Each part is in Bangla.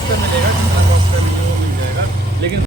सस्ते मिलेगा जितना कॉस्ट का वीडियो वो मिल जाएगा लेकिन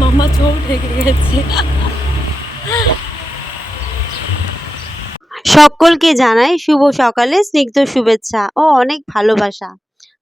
মামা চোখ ঢেকে গেছে সকলকে জানাই শুভ সকালে স্নিগ্ধ শুভেচ্ছা ও অনেক ভালোবাসা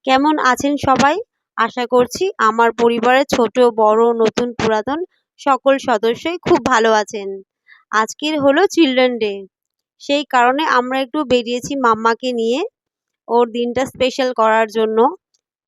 কেমন আছেন সবাই আশা করছি আমার পরিবারের ছোট বড় নতুন পুরাতন সকল সদস্যই খুব ভালো আছেন আজকের হলো চিলড্রেন ডে সেই কারণে আমরা একটু বেরিয়েছি মাম্মাকে নিয়ে ওর দিনটা স্পেশাল করার জন্য।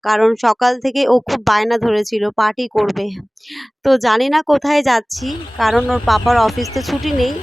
কারণ সকাল থেকে ও খুব বায়না ধরেছিল, পার্টি করবে। তো জানি না কোথায় যাচ্ছি, কারণ ওর পাপার অফিস তো ছুটি নেই।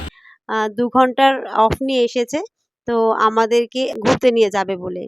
দু ঘণ্টার অফ নিয়ে এসেছে, তো আমাদেরকে ঘুরতে নিয়ে যাবে বলে।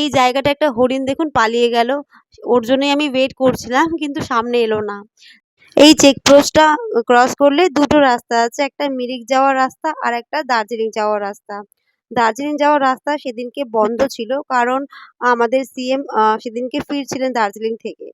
এই জায়গাটা একটা হরিণ দেখুন পালিয়ে গেল। ওর জন্যই আমি ওয়েট করছিলাম, কিন্তু সামনে এলো না। এই চেকপোস্টটা ক্রস করলে দুটো রাস্তা আছে, একটা মিরিক যাওয়ার রাস্তা আর একটা দার্জিলিং যাওয়ার রাস্তা। দার্জিলিং যাওয়ার রাস্তা সেদিনকে বন্ধ ছিল কারণ আমাদের সিএম সেদিনকে ফিরছিলেন দার্জিলিং থেকে।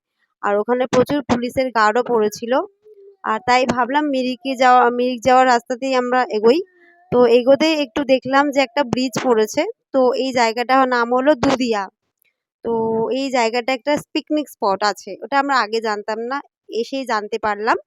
আর ওখানে প্রচুর পুলিশের গার্ডও পড়েছিল। আর তাই ভাবলাম মিরিকে যাওয়া মিরিক যাওয়ার রাস্তাতেই আমরা এগোই। তো এগোতে একটু দেখলাম যে একটা ব্রিজ পড়েছে। তো এই জায়গাটার নাম হলো দুদিয়া। তো এই জায়গাটা একটা পিকনিক স্পট আছে। ওটা আমরা আগে জানতাম না এসেই জানতে পারলাম।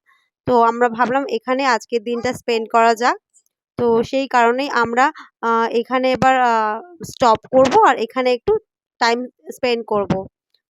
তো আমরা ভাবলাম এখানে আজকের দিনটা স্পেন্ড করা যাক। তো সেই কারণেই আমরা এখানে এবার স্টপ করব আর এখানে একটু টাইম স্পেন্ড করব।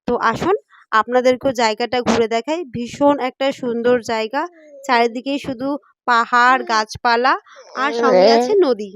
তো আসুন আপনাদেরকেও জায়গাটা ঘুরে দেখাই। ভীষণ একটা সুন্দর জায়গা। চারিদিকে শুধু পাহাড় গাছপালা আর সঙ্গে আছে নদী।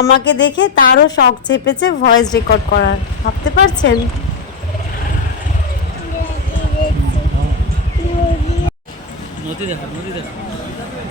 আমাকে দেখে তারও শখ চেপেছে ভয়েস রেকর্ড করার। ভাবতে পারছেন?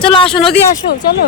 চলো আসো, নদী আসো, চলো।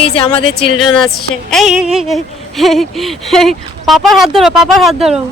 এই যে আমাদের চিলড্রেন আসছে। এই, পাপার হাত ধরো, পাপার হাত ধরো।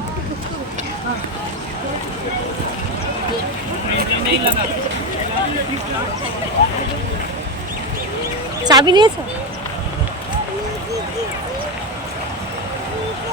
চাবি নিয়েছো?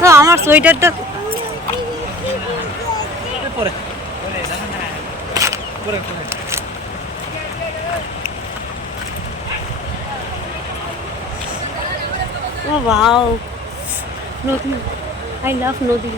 তো আমার সোয়েটারটা ও বাও নদী আই লাভ নদী।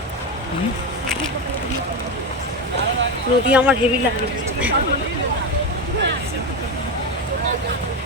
নদী আমার হেভি লাগে।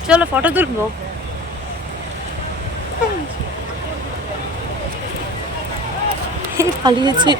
চলো ফটো তুলবো এই পালিয়েছে।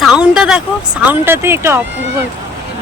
সাউন্ডটা দেখো সাউন্ডটাতে একটা অপূর্ব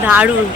দারুণ।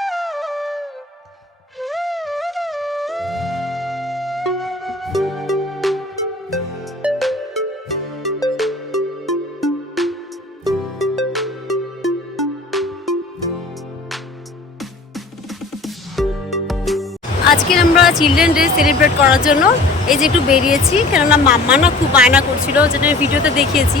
আজকের আমরা চিলড্রেন ডে সেলিব্রেট করার জন্য এই যে একটু বেরিয়েছি, কেননা মাম্মা না খুব বায়না করছিল যেটা ভিডিওতে দেখিয়েছি।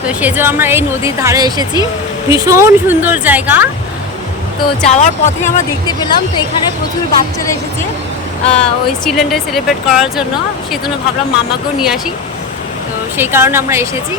তো সেই জন্য আমরা এই নদীর ধারে এসেছি। ভীষণ সুন্দর জায়গা। তো যাওয়ার পথে আমরা দেখতে পেলাম, তো এখানে প্রচুর বাচ্চারা এসেছে ওই চিলড্রেন ডে সেলিব্রেট করার জন্য। সেই জন্য ভাবলাম মামাকেও নিয়ে আসি। তো সেই কারণে আমরা এসেছি।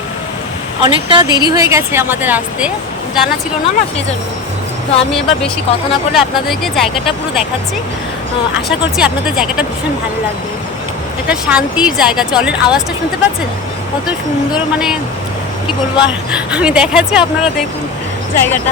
অনেকটা দেরি হয়ে গেছে আমাদের আসতে। জানা ছিল না না সেই জন্য তো আমি এবার বেশি কথা না বলে আপনাদেরকে জায়গাটা পুরো দেখাচ্ছি। আশা করছি আপনাদের জায়গাটা ভীষণ ভালো লাগবে। একটা শান্তির জায়গা, জলের আওয়াজটা শুনতে পাচ্ছেন? কত সুন্দর মানে কি বলব, আর আমি দেখাচ্ছি আপনারা দেখুন জায়গাটা।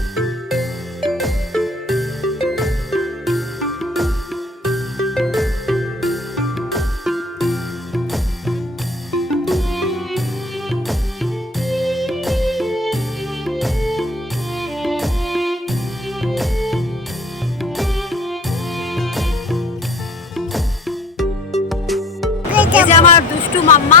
আমার দুষ্টু মাম্মা,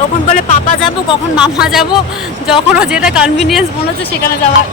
কখন বলে পাপা যাব, কখন মাম্মা যাব, যখন ও যেটা কনভিনিয়েন্স মনে হচ্ছে সেখানে যাওয়ার।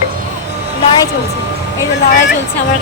লড়াই চলছে। এই যে লড়াই চলছে আমার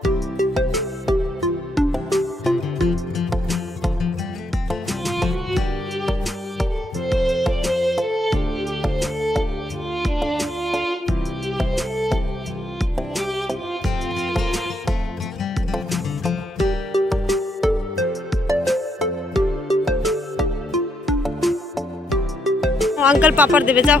আঙ্কেল পাপার দেবে, যাও।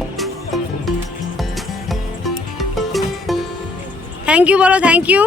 থ্যাংক ইউ বলো থ্যাংক ইউ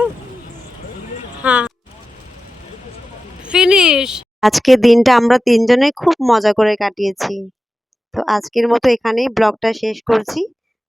হ্যাঁ। ফিনিশ আজকের দিনটা আমরা তিনজনে খুব মজা করে কাটিয়েছি। তো আজকের মতো এখানেই ব্লগটা শেষ করছি।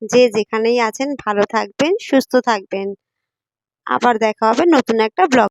যে যেখানেই আছেন, ভালো থাকবেন, সুস্থ থাকবেন। আবার দেখা হবে নতুন একটা ব্লগ